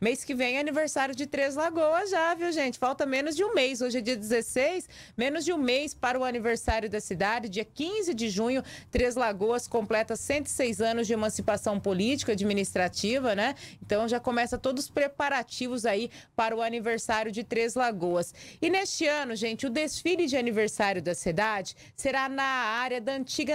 Mês que vem é aniversário de Três Lagoas já, viu, gente? Falta menos de um mês. Hoje é dia 16, menos de um mês para o aniversário da cidade. Dia 15 de junho, Três Lagoas completa 106 anos de emancipação política, administrativa, né? Então já começa todos os preparativos aí para o aniversário de Três Lagoas. E neste ano, gente, o desfile de aniversário da cidade será na área da antiga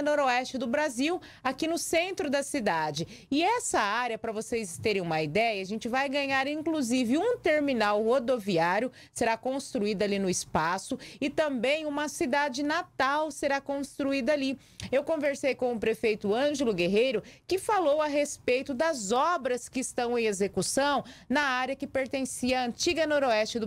noroeste do Brasil, aqui no centro da cidade. E essa área, para vocês terem uma ideia, a gente vai ganhar inclusive um terminal rodoviário, será construído ali no espaço, e também uma cidade natal será construída ali. Eu conversei com o prefeito Ângelo Guerreiro, que falou a respeito das obras que estão em execução na área que pertencia à antiga noroeste do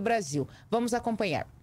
Brasil. Vamos acompanhar.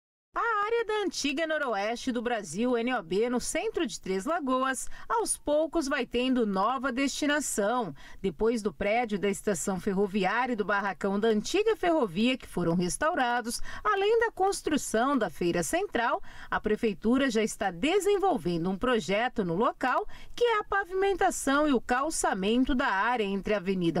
A área da antiga noroeste do Brasil, NOB, no centro de Três Lagoas, aos poucos vai tendo nova destinação. Depois do prédio da estação ferroviária e do barracão da antiga ferrovia, que foram restaurados, além da construção da feira central, a prefeitura já está desenvolvendo um projeto no local que é a pavimentação e o calçamento da área entre a Avenida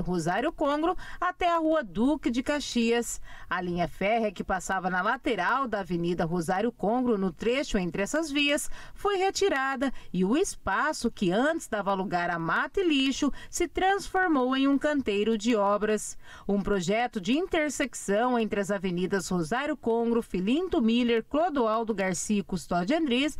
Rosário Congro até a Rua Duque de Caxias. A linha férrea que passava na lateral da Avenida Avenida Rosário Congro, no trecho entre essas vias, foi retirada e o espaço que antes dava lugar a mata e lixo se transformou em um canteiro de obras. Um projeto de intersecção entre as avenidas Rosário Congro, Filinto Miller, Clodoaldo Garcia e Custódio Andrés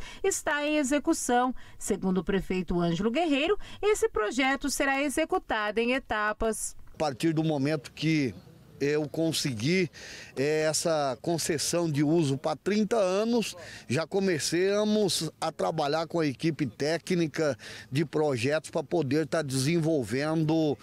está em execução. Segundo o prefeito Ângelo Guerreiro, esse projeto será executado em etapas. A partir do momento que eu consegui é, essa concessão de uso para 30 anos, já começamos a trabalhar com a equipe técnica de projetos para poder estar tá desenvolvendo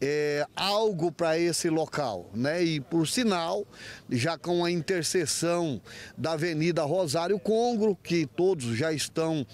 é, algo para esse local, né? E por sinal, já com a interseção da Avenida Rosário Congro, que todos já estão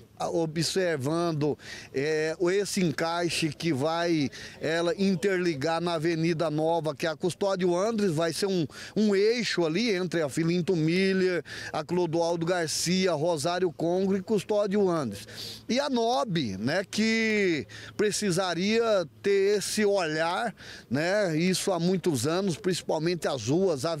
observando é, esse encaixe que vai ela interligar na Avenida Nova, que é a Custódio Andres, vai ser um, um eixo ali entre a Filinto Miller, a Clodoaldo Garcia, Rosário Congro e Custódio Andres. E a NOB, né, que precisaria ter esse olhar, né, isso há muitos anos, principalmente as ruas, as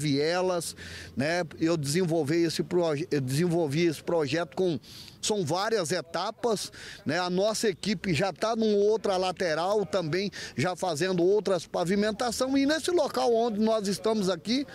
vielas, né, eu desenvolvi esse, proje eu desenvolvi esse projeto com são várias etapas, né? A nossa equipe já está numa outra lateral também, já fazendo outras pavimentação e nesse local onde nós estamos aqui,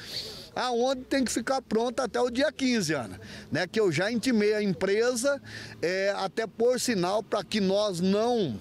aonde tem que ficar pronto até o dia 15, Ana. Né? Que eu já intimei a empresa, é, até por sinal, para que nós não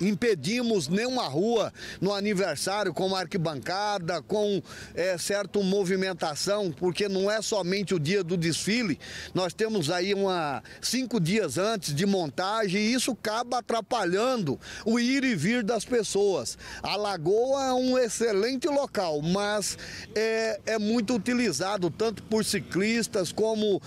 impedimos nenhuma rua no aniversário com arquibancada, com é, certa movimentação, porque não é somente o dia do desfile, nós temos aí uma cinco dias antes de montagem e isso acaba atrapalhando o ir e vir das pessoas. A Lagoa é um excelente local, mas é, é muito utilizado tanto por ciclistas como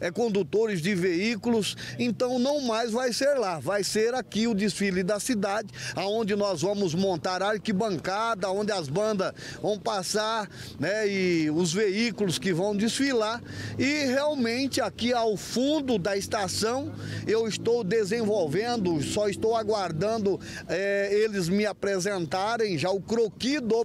é, condutores de veículos, então não mais vai ser lá, vai ser aqui o desfile da cidade aonde nós vamos montar arquibancada, onde as bandas vão passar, né, e os veículos que vão desfilar. E realmente aqui ao fundo da estação eu estou desenvolvendo, só estou aguardando é, eles me apresentarem já o croqui do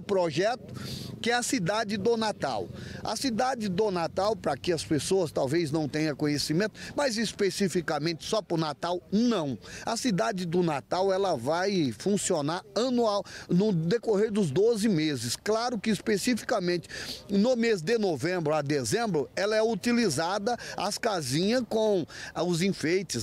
projeto que é a cidade do Natal. A cidade do Natal, para que as pessoas talvez não tenham conhecimento, mas especificamente só para o Natal, não. A cidade do Natal ela vai funcionar anual, no decorrer dos 12 meses. Claro que especificamente no mês de novembro a dezembro, ela é utilizada as casinhas com os enfeites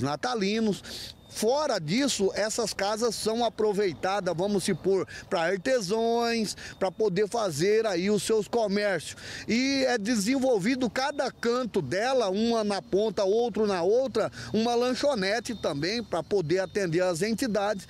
natalinos, Fora disso, essas casas são aproveitadas, vamos supor, para artesãos, para poder fazer aí os seus comércios. E é desenvolvido cada canto dela, uma na ponta, outro na outra, uma lanchonete também para poder atender as entidades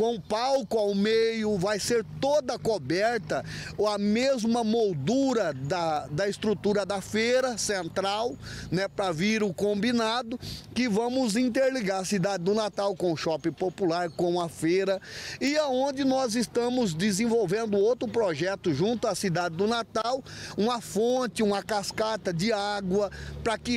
com palco ao meio, vai ser toda coberta, a mesma moldura da, da estrutura da feira central, né, para vir o combinado, que vamos interligar a cidade do Natal com o shopping popular, com a feira, e aonde nós estamos desenvolvendo outro projeto junto à cidade do Natal, uma fonte, uma cascata de água, para que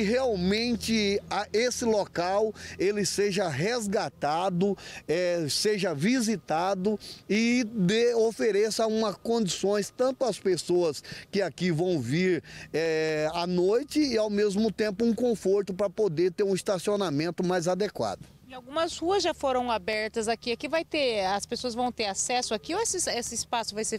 realmente a, esse local ele seja resgatado, é, seja visto visitado e de, ofereça uma condições tanto às pessoas que aqui vão vir é, à noite e ao mesmo tempo um conforto para poder ter um estacionamento mais adequado. Algumas ruas já foram abertas aqui. Aqui vai ter, as pessoas vão ter acesso aqui ou esse, esse espaço vai ser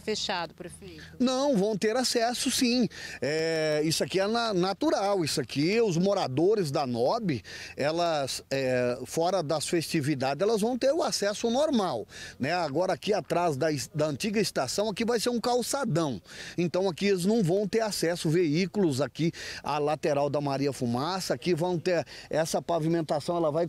fechado, prefeito? Não, vão ter acesso sim. É, isso aqui é na, natural. Isso aqui, os moradores da NOB, elas, é, fora das festividades, elas vão ter o acesso normal. Né? Agora aqui atrás da, da antiga estação, aqui vai ser um calçadão. Então aqui eles não vão ter acesso, veículos aqui, a lateral da Maria Fumaça, aqui vão ter essa pavimentação, ela vai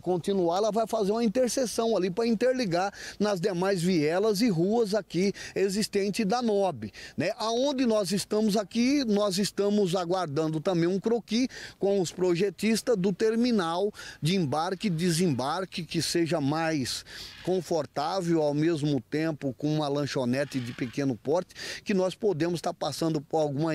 continuar, ela vai vai fazer uma interseção ali para interligar nas demais vielas e ruas aqui existentes da NOB. Né? Aonde nós estamos aqui, nós estamos aguardando também um croqui com os projetistas do terminal de embarque e desembarque que seja mais confortável, ao mesmo tempo com uma lanchonete de pequeno porte, que nós podemos estar passando por alguma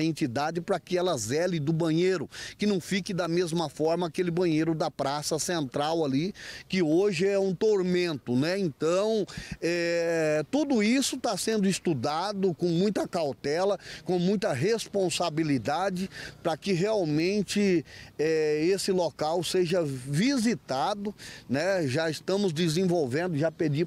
entidade para que ela zele do banheiro, que não fique da mesma forma aquele banheiro da praça central ali, que hoje é um tormento, né? Então, é, tudo isso está sendo estudado com muita cautela, com muita responsabilidade, para que realmente é, esse local seja visitado, né? Já estamos desenvolvendo, já pedir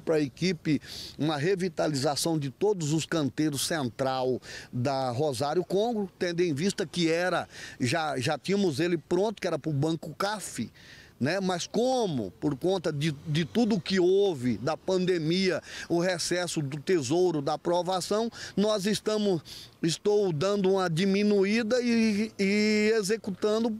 para a equipe uma revitalização de todos os canteiros central da Rosário Congo, tendo em vista que era, já, já tínhamos ele pronto, que era para o Banco CAF, né? Mas como, por conta de, de tudo que houve, da pandemia, o recesso do tesouro, da aprovação, nós estamos estou dando uma diminuída e, e, executando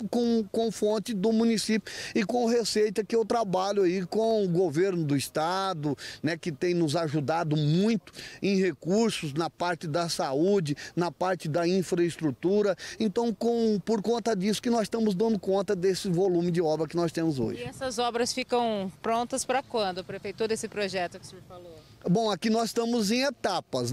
com, com fonte do município e com receita que eu trabalho aí com o governo do estado, né, que tem nos ajudado muito em recursos na parte da saúde, na parte da infraestrutura. Então, com, por conta disso que nós estamos dando conta desse volume de obra que nós temos hoje. E essas obras ficam prontas para quando, prefeito, todo esse projeto que o senhor falou? Bom, aqui nós estamos em etapas,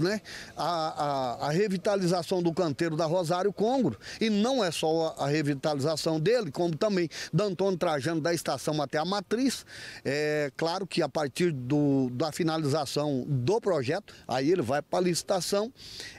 né? A, a, a, revitalização do canteiro da Rosário Congro, e não é só a, a revitalização dele, como também da Antônio Trajano da estação até a Matriz. É claro que a partir do, da finalização do projeto, aí ele vai para a licitação.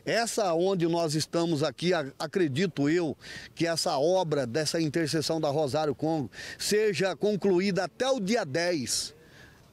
Essa onde nós estamos aqui, acredito eu, que essa obra dessa interseção da Rosário Congro seja concluída até o dia 10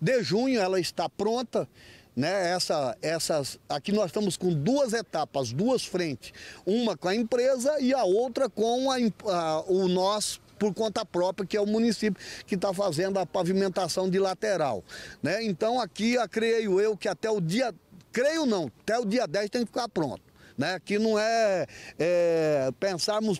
de junho, ela está pronta né? Essa, essas, aqui nós estamos com duas etapas, duas frentes, uma com a empresa e a outra com a, a, o nós por conta própria, que é o município que está fazendo a pavimentação de lateral. Né? Então aqui, creio eu, que até o dia, creio não, até o dia 10 tem que ficar pronto né? Que não é, é pensarmos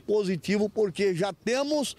positivo porque já temos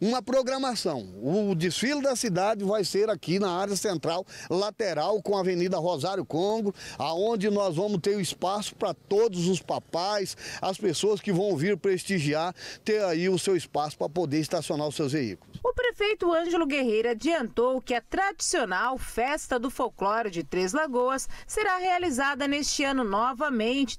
uma programação. O desfile da cidade vai ser aqui na área central, lateral com a Avenida Rosário Congo, aonde nós vamos ter o espaço para todos os papais, as pessoas que vão vir prestigiar, ter aí o seu espaço para poder estacionar os seus veículos. O prefeito Ângelo Guerreiro adiantou que a tradicional Festa do Folclore de Três Lagoas será realizada neste ano novamente,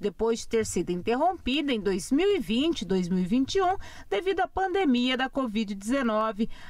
depois de ter sido interrompida em 2020 e 2021 devido à pandemia da Covid-19.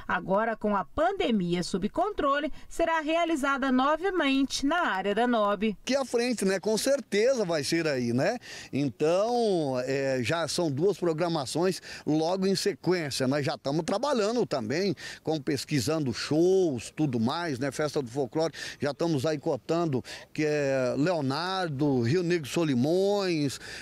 Agora, com a pandemia sob controle, será realizada novamente na área da NOB. Que à frente, né? Com certeza vai ser aí, né? Então, é, já são duas programações logo em sequência. Nós já estamos trabalhando também como pesquisando shows, tudo mais, né? Festa do Folclore, já estamos aí cotando que é Leonardo, Rio Negro Solimões,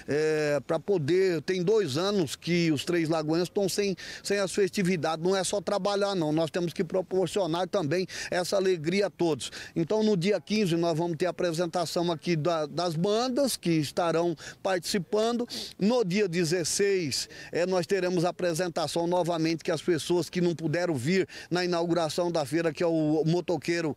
é, para poder, tem dois anos que os Três Lagoas estão sem, sem as festividades, não é só trabalhar não, nós temos que proporcionar também essa alegria a todos. Então no dia 15 nós vamos ter a apresentação aqui da, das bandas que estarão participando, no dia 16 é, nós teremos a apresentação novamente que as pessoas que não puderam vir na inauguração da feira, que é o motoqueiro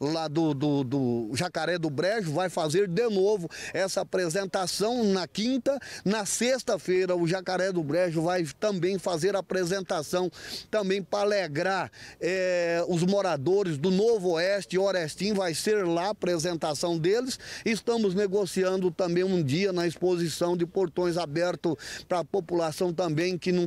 lá do, do, do Jacaré do Brejo, vai fazer de novo essa apresentação na quinta quinta. Na sexta-feira, o Jacaré do Brejo vai também fazer a apresentação também para alegrar é, os moradores do Novo Oeste e Orestim. Vai ser lá a apresentação deles. Estamos negociando também um dia na exposição de portões abertos para a população também que não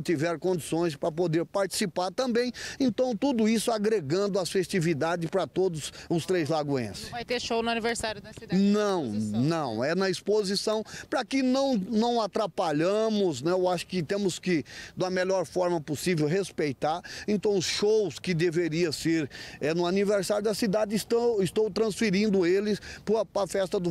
tiver condições para poder participar também. Então, tudo isso agregando as festividades para todos os três lagoenses. Não vai ter show no aniversário da cidade? Não, não. É na exposição para que não, não atrapalhamos, né? Eu acho que temos que, da melhor forma possível, respeitar. Então, os shows que deveria ser é, no aniversário da cidade, estou, estou transferindo eles para a festa do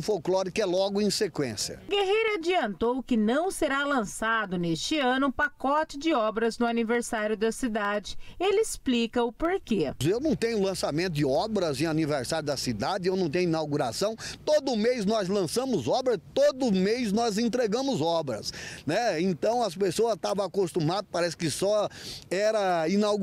folclore, que é logo em sequência. Guerreiro adiantou que não será lançado neste ano um pacote de obras no aniversário da cidade. Ele explica o porquê. Eu não tenho lançamento de obras em aniversário da cidade, eu não tenho inauguração. Todo mês nós lançamos obras, todo mês nós entregamos obras, né? Então as pessoas estavam acostumadas, parece que só era inauguração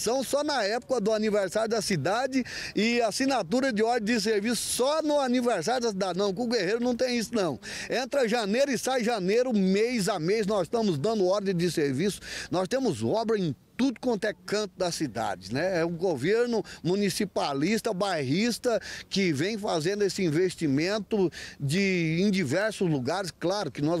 só na época do aniversário da cidade e assinatura de ordem de serviço só no aniversário da cidade. Não, com o Guerreiro não tem isso não. Entra janeiro e sai janeiro, mês a mês nós estamos dando ordem de serviço. Nós temos obra em tudo quanto é canto da cidade, né? É o governo municipalista, bairrista que vem fazendo esse investimento de em diversos lugares. Claro que nós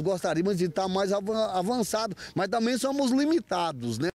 gostaríamos de estar mais avançado, mas também somos limitados, né?